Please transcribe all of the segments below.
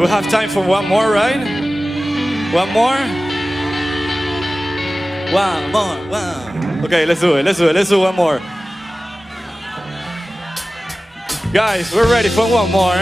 We have time for one more, right? One more? One more, one. Okay, let's do it, let's do it, let's do one more. Guys, we're ready for one more.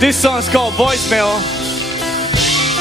This song's called Voicemail.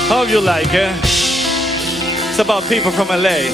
Hope you like it. It's about people from LA.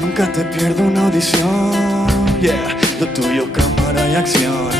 Nunca te pierdo una audición, yeah. Tuyo cámara y acción.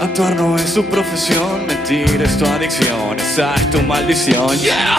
Actuar no es tu profesión, mentir es tu adicción, esa es tu maldición, yeah.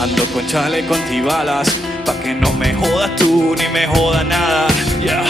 Ando con chaleco antibalas, pa' que no me jodas tú ni me joda nada, yeah.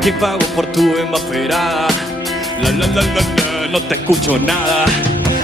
¿Quién pago por tu embaperada? La la la la la, no te escucho nada.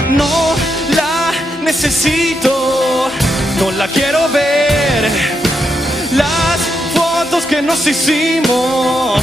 No la necesito, no la quiero ver. Las fotos que nos hicimos,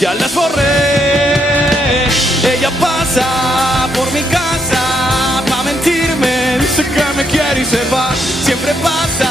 ya las borré. Ella pasa por mi casa pa' mentirme, dice que me quiere y se va. Siempre pasa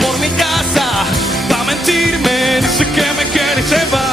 por mi casa pa' mentirme, dice que me quiere y se va.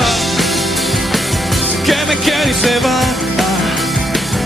Dice que me quiere y se va.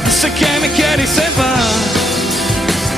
Dice que me quiere y se va.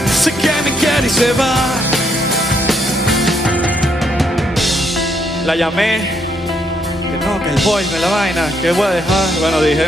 Dice que me quiere y se va. La llamé. Que no, que el voice me la vaina. Que voy a dejar. Bueno, dije.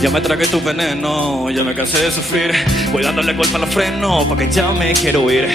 Ya me tragué tu veneno, ya me cansé de sufrir. Voy dándole golpe a los frenos, porque ya me quiero ir.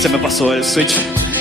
Se me pasó el switch,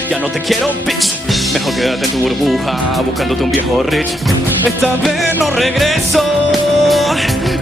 ya no te quiero, bitch. Mejor quédate en tu burbuja, buscándote un viejo rich. Esta vez no regreso,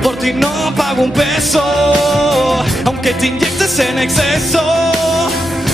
por ti no pago un peso. Aunque te inyectes en exceso,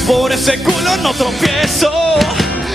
por ese culo no tropiezo.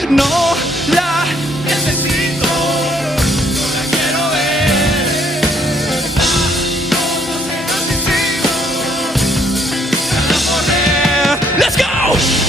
No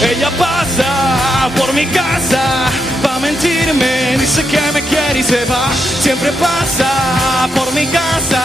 Ella pasa por mi casa pa mentirme, dice que me quiere y se va. Siempre pasa por mi casa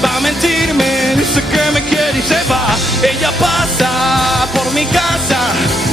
pa mentirme, dice que me quiere y se va. Ella pasa por mi casa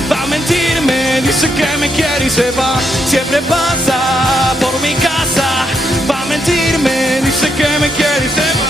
pa mentirme, dice que me quiere y se va. Siempre pasa por mi casa pa mentirme, dice que me quiere y se va.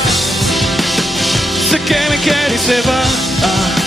Dice que me quiere y se va. Ah.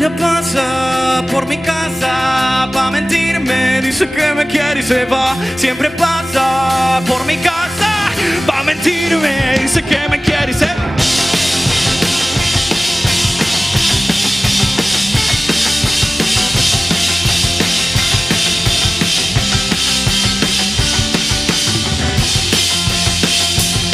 Ella pasa por mi casa pa mentirme, dice que me quiere y se va. Siempre pasa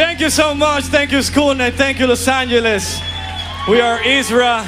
Thank you so much. Thank you, Night. Thank you, Los Angeles. We are Isra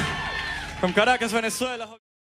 from Caracas, Venezuela.